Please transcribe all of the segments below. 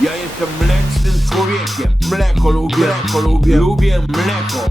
Ja jestem mlecznym człowiekiem. Mleko lubię, mleko lubię, lubię mleko.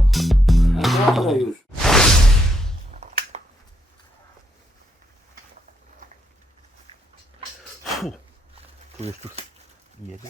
Tu już tu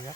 jak?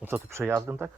No co ty przejazdem tak?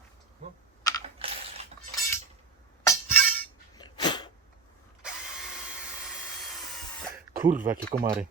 Kurwa jakie komary.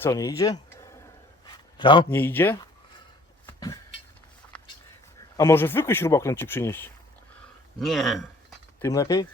Co nie idzie? Co? Nie idzie? A może zwykły śrubokręt ci przynieść? Nie. Tym lepiej?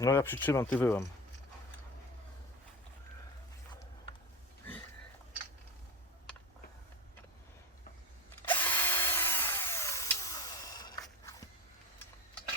No ja przytrzymam, ty wyłam.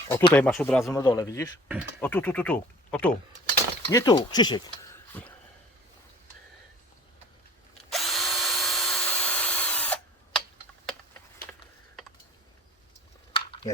O tutaj masz od razu na dole, widzisz? O tu, tu, tu, tu. O tu. Nie tu, Krzysiek.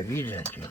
Widzę cię.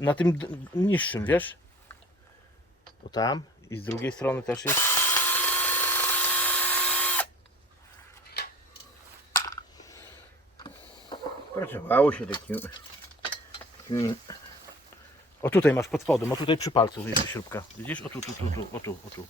Na tym d- niższym, wiesz? To tam i z drugiej strony też jest. Pracowało się takim... takim... O tutaj masz pod spodem, o tutaj przy palcu jeszcze śrubka. Widzisz? O tu, tu, tu, tu, o tu, o tu.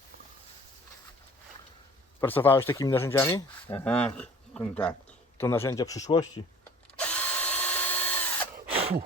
Pracowałeś takimi narzędziami? Aha, kontakt. To narzędzia przyszłości. Fu.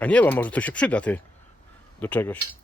A nie ma, może to się przyda ty do czegoś.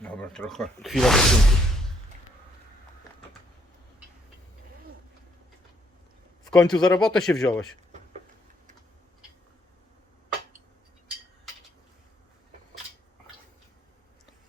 Dobra, trochę. Chwila wycinki. W końcu za robotę się wziąłeś.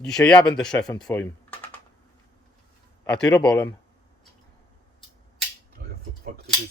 Dzisiaj ja będę szefem twoim. A ty robolem. A ja fa- faktycznie.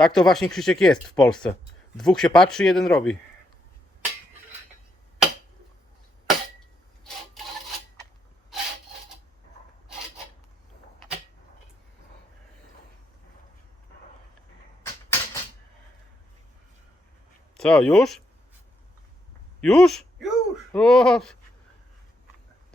Tak to właśnie Krzysiek jest w Polsce. Dwóch się patrzy, jeden robi. Co, już? Już? Już! O,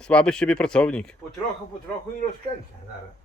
słaby z ciebie pracownik. Po trochu, po trochu i rozkręcę zaraz.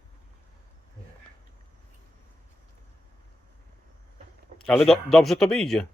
Ale do, dobrze tobie idzie.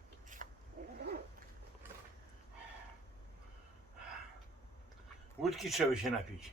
Łódki trzeba się napić.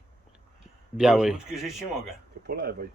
Białej. Łódki żyć nie mogę. To polewaj.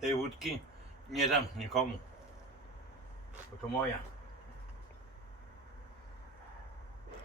Tej łódki nie dam nikomu. Bo to moja.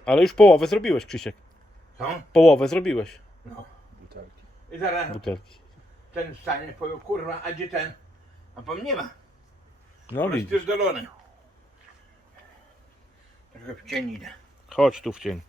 Ale już połowę zrobiłeś, Krzysiek. Co? Połowę zrobiłeś. No. Butelki. I zaraz Butelki. Ten stanie powie, kurwa, a gdzie ten? A pan nie ma. No widzisz. Rozpierdolony. Trochę w cień idę. Chodź tu w cień.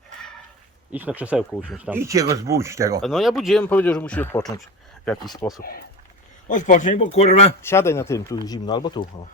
Idź na krzesełko usiądź tam. Idźcie go zbudź tego. No ja budziłem, powiedział, że musi odpocząć w jakiś sposób. Odpocznij, bo kurwa, Siadaj na tym, tu jest zimno, albo tu. O.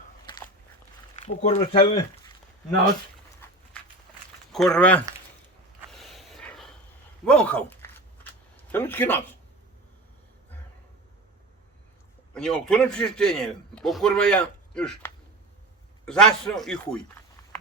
bo kurwa cały noc kurwa wąchał. Caluczki noc. Nie o którym przecież ja nie wiem, bo kurwa ja już zasnął i chuj.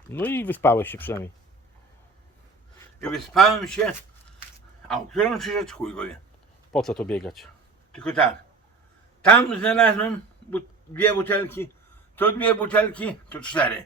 No i wyspałeś się przynajmniej. I wyspałem się, a o którym przyszedł chuj go wie. Po co to biegać? Tylko tak, Tam znalazłem bu- dwie butelki, to dwie butelki, to cztery.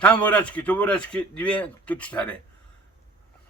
Tam woreczki, tu woreczki, dwie, tu cztery.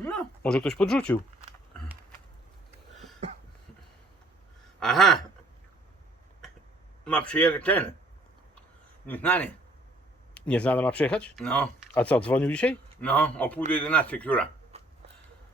No, Może ktoś podrzucił. aha. Ma przyjechać ten. Nieznany. Nieznana ma przyjechać? No, A co, dzwonił dzisiaj? no, o pół do jedenastej, która?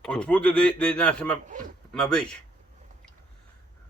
Od pół do, do jedenastej ma, ma być.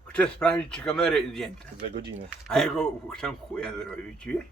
Chcę sprawdzić, czy kamery zdjęte. Za godzinę. A ja go chcę chuja zrobić, wiesz?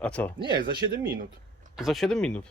A co? Nie, za 7 minut. To za 7 minut.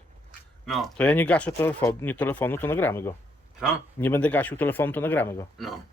No, To ja nie gaszę telefonu, nie telefonu, to nagramy go. co? Nie będę gasił telefonu, to nagramy go. No.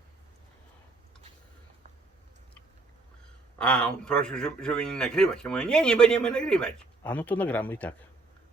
A, on prosił, żeby, żeby nie nagrywać. Ja mówię, nie, nie będziemy nagrywać. A no to nagramy i tak.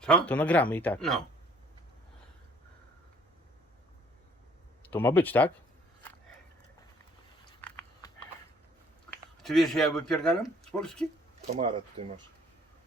Co? To nagramy i tak. No. To ma być, tak? Ty wiesz, że ja wypierdalam z Polski? Komara tutaj masz.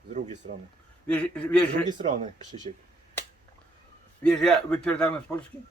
Z drugiej strony. Wiesz, wiesz, Z że, drugiej strony, Krzysiek. wiesz, że ja wypierdalam z Polski?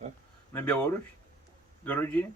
Tak. Na Białoruś? Do rodziny?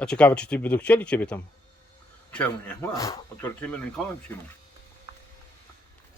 A ciekawe, czy ty będą chcieli ciebie tam. Czemu nie? Wow, otwartymi rękoma przyjmą.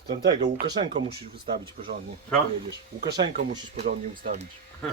Tam tego, Łukaszenko musisz ustawić porządnie. Co? Pojedziesz. Łukaszenko musisz porządnie ustawić.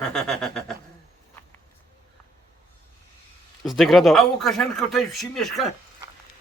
A Zdegradował. Łukaszenko też wsi mieszka,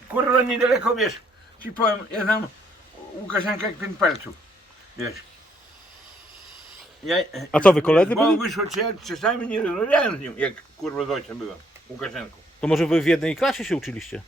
kurwa niedaleko, wiesz, ci powiem, ja znam Łukaszenka jak pięć palców, wiesz. Ja, A co, wy koledzy Bo byli? wyszło, czy ja czasami nie rozmawiałem z nim, jak kurwa z ojcem byłem, Łukaszenką. To może wy w jednej klasie się uczyliście?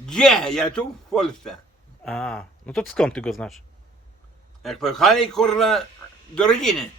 Gdzie? Ja tu? W Polsce. A, no to skąd ty go znasz? Jak pojechali, kurwa, do rodziny.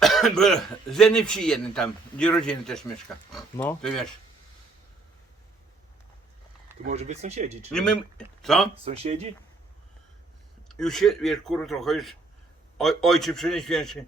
Bo z jednej wsi jednej tam, gdzie rodziny też mieszka, No. to wiesz. To może być sąsiedzi, czy Nie my, co? Sąsiedzi? już się, wiesz, kurwa, trochę już oj, ojciec przenieświętszy.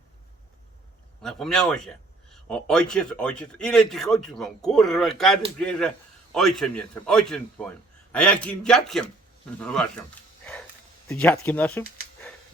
Zapomniało się. O, ojciec, ojciec, ile tych ojców mam? Kurwa, każdy przyjeżdża, ojcem jestem, ojcem twoim. A jakim dziadkiem? No waszym. Ty dziadkiem naszym?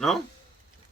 No,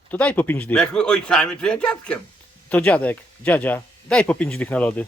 To daj po pięć bo dych. jak wy ojcami, to ja dziadkiem. To dziadek, dziadzia, daj po pięć dych na lody.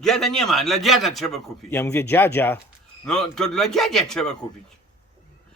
Dziada nie ma, dla dziada trzeba kupić. Ja mówię dziadzia. No, to dla dziadzia trzeba kupić.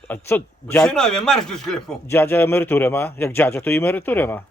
A co? Dzia... Synowie, marsz do sklepu. Dziadzia emeryturę ma. Jak dziadzia, to i emeryturę ma.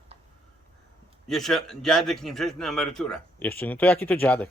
Jeszcze dziadek nie przeszedł na emeryturę. Jeszcze nie, to jaki to dziadek?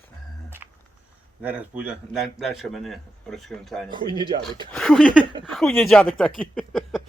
Zaraz pójdę, da, dalsze będę rozkręcanie. Chuj nie dziadek. Chuj, chuj nie dziadek taki.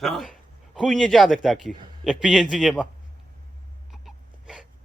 Co? Chuj nie dziadek taki. Jak pieniędzy nie ma.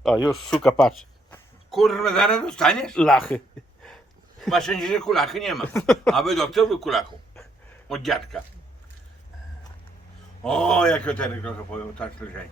O, już szuka, patrz. Kurwa, zaraz dostaniesz? Lachy. Ma szczęście, że kulachy nie ma. A wy doktor kulachu. Od dziadka. O, jak o ten trochę powiem, tak lżej.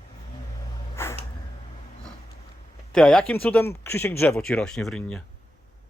Ty, a jakim cudem Krzysiek drzewo ci rośnie w rynnie?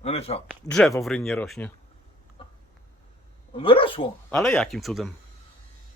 No co? Drzewo w rynnie rośnie. Wyrosło. Ale jakim cudem?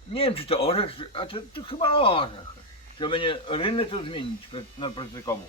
Nie wiem, czy to orzech, czy- a to, to chyba orzech. Trzeba będzie rynę to zmienić na plastikową.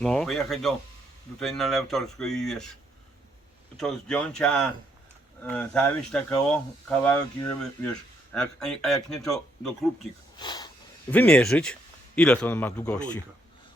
No. Pojechać do, tutaj na Leutorską i wiesz, to zdjąć, a e, zawieźć takiego kawałek i żeby, wiesz, a jak, a jak nie to do klubnik. Wymierzyć. Ile to on ma długości?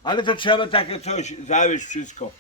Ale to trzeba takie coś, zawieźć wszystko.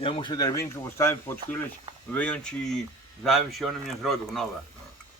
Ja muszę drabinkę postawić, podchyleć, wyjąć i zawieźć i one mnie zrobią nowe.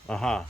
Aha.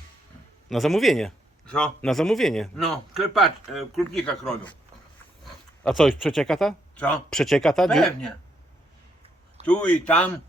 Na zamówienie. Co? Na zamówienie. No, klepacz, e, w klubnikach robią. A co, już przecieka ta? Co? Przecieka ta? Dziu- Pewnie. Tu i tam,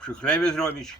przy chlebie zrobić.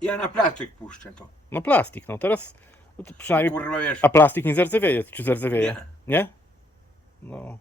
Ja na plastik puszczę to. No plastik, no teraz no to przynajmniej... Kurwa wiesz. A plastik nie zerdzewieje, czy zerdzewieje? Nie. No.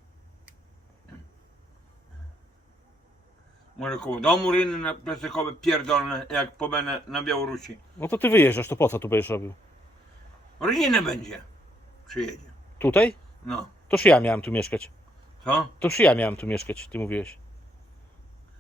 Może koło domu ryny na plastikowe pierdolne, jak pobędę na Białorusi. No to ty wyjeżdżasz, to po co tu będziesz robił? Rodzinę będzie. Przyjedzie. Tutaj? No. Toż ja miałem tu mieszkać. Co? Toż ja miałem tu mieszkać, ty mówiłeś.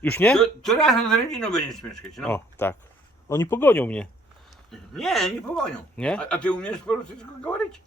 Już nie? To, to razem z rodziną będziesz mieszkać, no. O, tak. Oni pogonią mnie, Nie, nie pogonią. nie? A, a ty umiesz po rosyjsku говорить?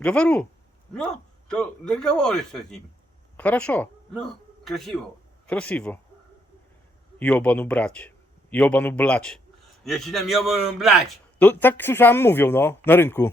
Говорю. No, to договоришься z nim. Хорошо. No, красиво. Красиво. Jobanu brać. Jobanu blać. Ja ci dam jobą blać. No, tak słyszałem, mówią, no, na rynku.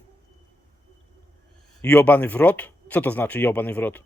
Jobany wrot? Co to znaczy jobany wrot?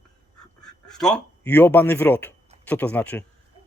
Что? Jobany wrot. Co to znaczy?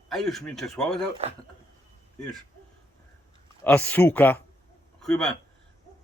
A już mi te słowa dał. Już. A suka. Chyba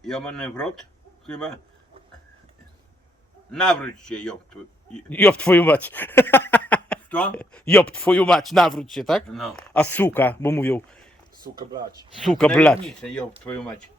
jobany wrot. Chyba. Nawróć się, job. tu- Job twoją mać. Kto? Job twoją mać, nawróć się, tak? No. A suka, bo mówią Suka blać. suka blać. Najemnice, job twoją mać.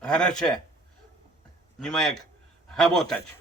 Haracze. Nie ma jak hamotać.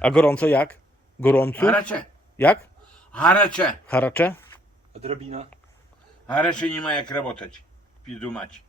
A gorąco jak? Gorąco? Haracze. Jak? Haracze. Haracze? A drabina? Haracze nie ma jak rabotać. Pizdu mać.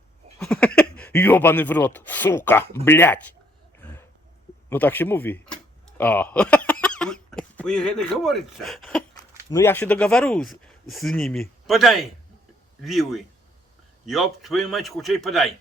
Jobany wrot. Suka, blać. No tak się mówi. O. У них не говориться. No ja się dogawaru z, z nimi. Подай, віли. Йоп, твою мать, кучей подай.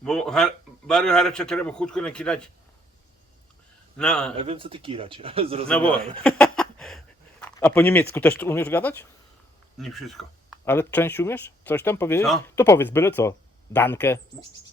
Бо гар... бари гаряче треба хутко накидати на, Ja wiem co ty kirać. на воду. Zrozumiałem. A po niemiecku też umiesz gadać? Не wszystko. Ale część umiesz? Coś tam powiedzieć? Co? To powiedz byle co. Danke,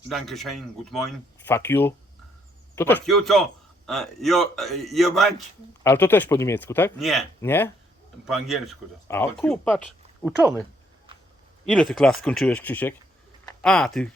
Danke schön, good morning. fuck you. To też, Fuck you to, e, jo, e, jebać? ale to też po niemiecku, tak? Nie, Nie? po angielsku to. A o Fuck ku, you. patrz. Uczony. Ile ty klas skończyłeś, Krzysiek? A, ty,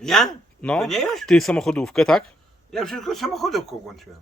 Ja? no. To nie wiesz? Ty samochodówkę, tak? Ja wszystko samochodówką kończyłem.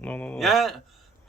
No, no, no. Ja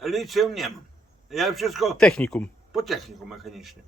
liceum nie mam. Ja wszystko Technikum. po techniku mechanicznym.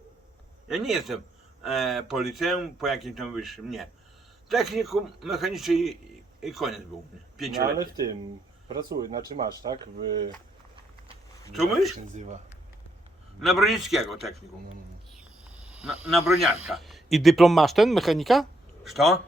Ja nie jestem e, po liceum, po jakim tam wyższym, nie. Technikum mechaniczne i, i koniec był. No ale w tym pracuj, znaczy masz, tak? W... Co jak mówisz? się nazywa? Na Bronickiego technikum. No, no, no. Na, na broniarka. I dyplom masz ten, mechanika? Co?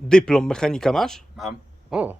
Dyplom mechanika masz? Mam. O.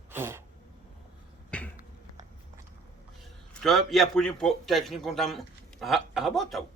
To ja później po technikum tam ha, habotał.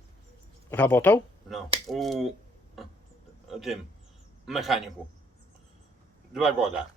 Rabotał? No. U tym mechaniku. Dwa goda.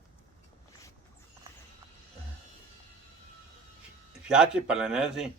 Fiaty, palanezy.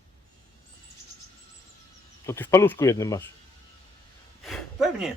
To ty w paluszku jednym masz. Pewnie.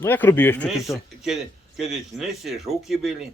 No jak robiłeś przy tym Nysy, co? kiedy, kiedyś nysy, żółki byli.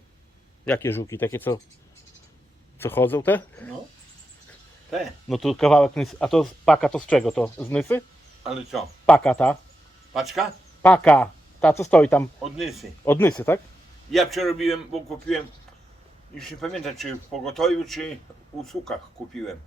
Jakie żuki? Takie co? Co chodzą te? No. Te. No tu kawałek nysy. A to z paka to z czego to? Z nysy? Ale co? Paka ta. Paczka? Paka. Ta co stoi tam Od nysy. od nysy, tak? Ja przerobiłem, bo kupiłem, już nie pamiętam czy w pogotowiu, czy u sukach kupiłem.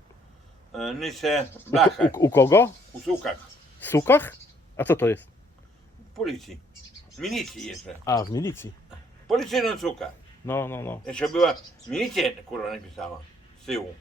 E, Nysę blachę. u, u kogo? U sukach. W sukach? A co to jest? Policji. Milicji jeszcze. A, w milicji. Policyjna suka. No, no, no. Jeszcze była, milicja kurwa napisała z tyłu.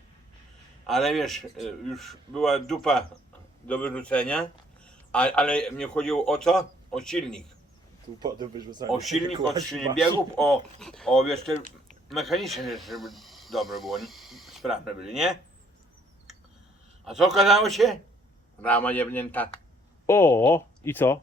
Ale wiesz, e, już była dupa do wyrzucenia, a, ale mnie chodziło o co? O silnik. Tu. O silnik, o Kłaść skrzyni masz. biegów, o, o wiesz, te mechaniczne rzeczy, żeby dobre było, nie? sprawne byli, nie? A co okazało się? Rama jebnięta. O, i co?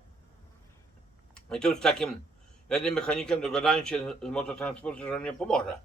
I tu z takim jednym mechanikiem dogadałem się z, z mototransportu, że on mnie pomoże.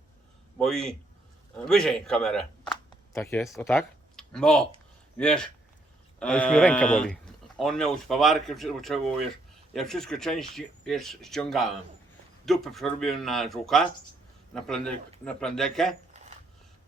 Bo i wyżej kamerę. Tak jest, o tak? Bo, wiesz... No już mnie ręka boli. On miał spawarkę, trzeba było, wiesz, ja wszystkie części, wiesz, ściągałem. Dupę przerobiłem na żuka, na, plandek, na plandekę,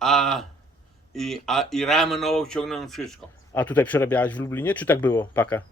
a i, a i ramę nową ściągnąłem wszystko. A tutaj przerabiałeś w Lublinie, czy tak było, paka?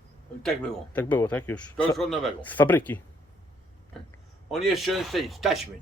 Tak było. Tak było, tak już? To już od nowego. Z fabryki. On jeszcze z tej, z taśmy.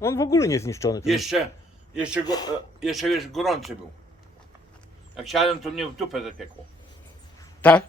On w ogóle nie zniszczony. ten- Jeszcze, jeszcze, go, e, jeszcze wiesz, gorący był. Jak siadłem, to mnie w dupę zapiekło. Tak?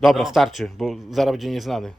Dobra, No. starczy, bo zaraz będzie nieznany.